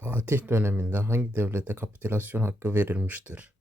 Fatih döneminde hangi devlete kapitülasyon hakkı verilmiştir?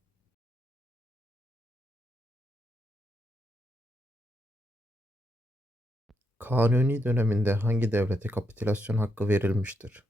Kanuni döneminde hangi devlete kapitülasyon hakkı verilmiştir?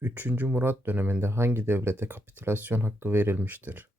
Üçüncü Murat döneminde hangi devlete kapitülasyon hakkı verilmiştir?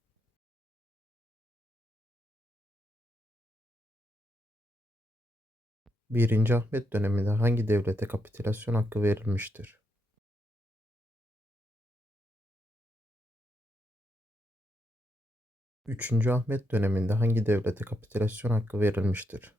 Birinci Ahmet döneminde hangi devlete kapitülasyon hakkı verilmiştir? Üçüncü Ahmet döneminde hangi devlete kapitülasyon hakkı verilmiştir?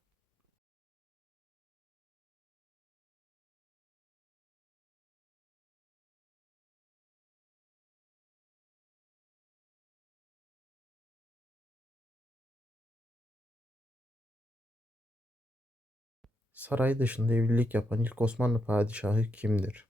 Saray dışında evlilik yapan ilk Osmanlı padişahı kimdir?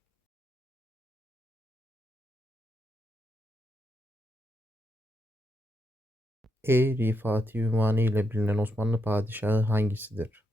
Eğri Fatih ünvanı ile bilinen Osmanlı padişahı hangisidir?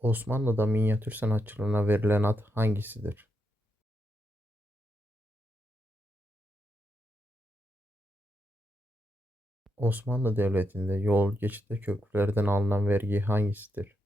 Osmanlı'da minyatür sanatçılığına verilen ad hangisidir? Osmanlı Devleti'nde yol, geçit ve köprülerden alınan vergi hangisidir?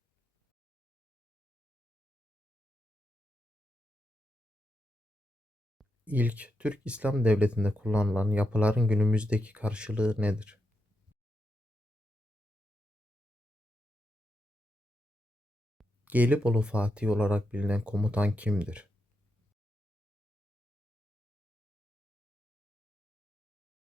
İlk Türk İslam Devleti'nde kullanılan yapıların günümüzdeki karşılığı nedir? Gelibolu Fatih olarak bilinen komutan kimdir?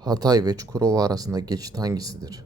Hatay ve Çukurova arasında geçit hangisidir?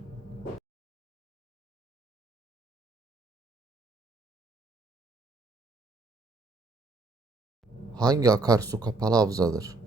Hangi akarsu kapalı havzadır?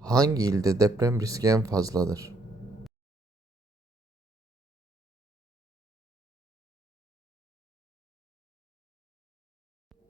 Hangi ilde deprem riski en fazladır?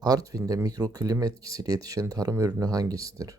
Artvin'de mikroklima etkisiyle yetişen tarım ürünü hangisidir?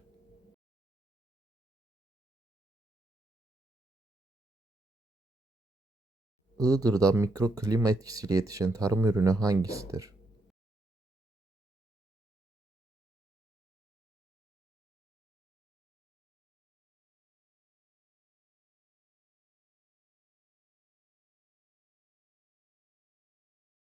Iğdır'da mikroklima etkisiyle yetişen tarım ürünü hangisidir?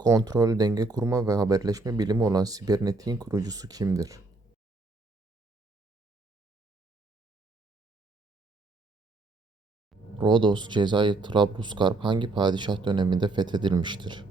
Kontrol, denge kurma ve haberleşme bilimi olan sibernetiğin kurucusu kimdir? Rodos, Cezayir, Trablusgarp hangi padişah döneminde fethedilmiştir?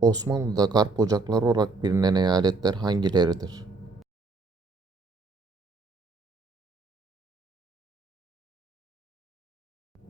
Osmanlı'da Garp ocakları olarak bilinen eyaletler hangileridir?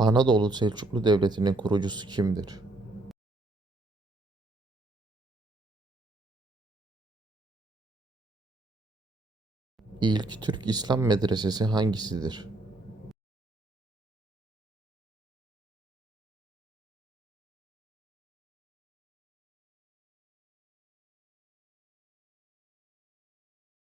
Anadolu Selçuklu Devleti'nin kurucusu kimdir? İlk Türk İslam medresesi hangisidir?